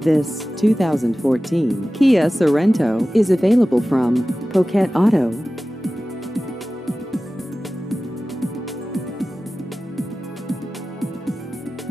This 2014 Kia Sorento is available from Poquet Auto.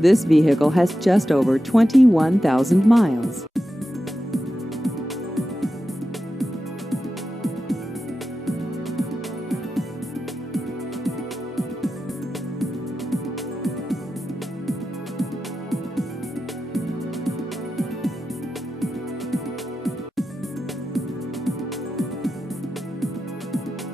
This vehicle has just over 21,000 miles.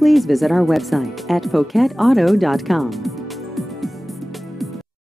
Please visit our website at poquetauto.com.